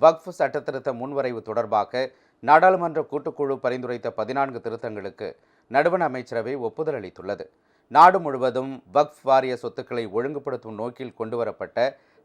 வக்ஃப் சட்டத்திருத்த முன்வரைவு தொடர்பாக நாடாளுமன்ற கூட்டுக்குழு பரிந்துரைத்த பதினான்கு திருத்தங்களுக்கு நடுவண அமைச்சரவை ஒப்புதல் அளித்துள்ளது. நாடு முழுவதும் வக்ஃப் வாரிய சொத்துக்களை ஒழுங்குபடுத்தும் நோக்கில் கொண்டுவரப்பட்ட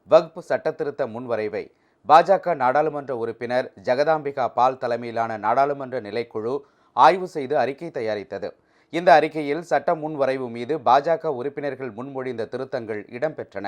வக்ஃப் சட்டத்திருத்த முன்வரைவை பாஜக நாடாளுமன்ற உறுப்பினர் ஜெகதாம்பிகா பால் தலைமையிலான நாடாளுமன்ற நிலைக்குழு ஆய்வு செய்து அறிக்கை தயாரித்தது. இந்த அறிக்கையில் சட்ட முன்வரைவு மீது பாஜக உறுப்பினர்கள் முன்மொழிந்த திருத்தங்கள் இடம்பெற்றன.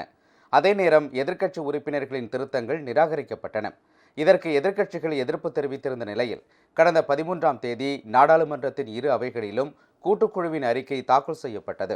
அதே நேரம் எதிர்க்கட்சி உறுப்பினர்களின் திருத்தங்கள் நிராகரிக்கப்பட்டன. இதற்கு எதிர்க்கட்சிகள் எதிர்ப்பு தெரிவித்திருந்த நிலையில் கடந்த பதிமூன்றாம் தேதி நாடாளுமன்றத்தின் இரு அவைகளிலும் கூட்டுக்குழுவின் அறிக்கை தாக்கல் செய்யப்பட்டது.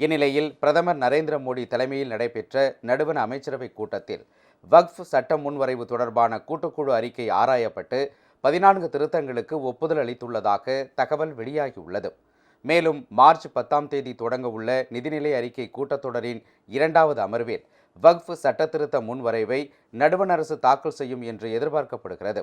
இந்நிலையில் பிரதமர் நரேந்திர மோடி தலைமையில் நடைபெற்ற நடுவண அமைச்சரவை கூட்டத்தில் வக்ஃப் சட்ட முன்வரைவு தொடர்பான கூட்டுக்குழு அறிக்கை ஆராயப்பட்டு பதினான்கு திருத்தங்களுக்கு ஒப்புதல் அளித்துள்ளதாக தகவல் வெளியாகியுள்ளது. மேலும் மார்ச் பத்தாம் தேதி தொடங்க உள்ள நிதிநிலை அறிக்கை கூட்டத்தொடரின் இரண்டாவது அமர்வில் வக்ஃப் சட்டத்திருத்த முன்வரைவை நடுவண் அரசு தாக்கல் செய்யும் என்று எதிர்பார்க்கப்படுகிறது.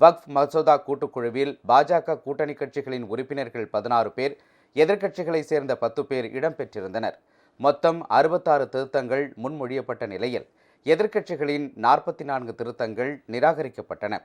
வக்ஃப் மசோதா கூட்டுக்குழுவில் பாஜக கூட்டணி கட்சிகளின் உறுப்பினர்கள் பதினாறு பேர் எதிர்க்கட்சிகளை சேர்ந்த பத்து பேர் இடம்பெற்றிருந்தனர். மொத்தம் அறுபத்தாறு திருத்தங்கள் முன்மொழியப்பட்ட நிலையில் எதிர்க்கட்சிகளின் நாற்பத்தி நான்கு திருத்தங்கள் நிராகரிக்கப்பட்டன.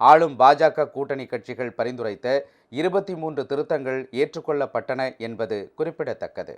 ஆளும் பாஜக கூட்டணி கட்சிகள் பரிந்துரைத்த இருபத்தி மூன்று திருத்தங்கள் ஏற்றுக்கொள்ளப்பட்டன என்பது குறிப்பிடத்தக்கது.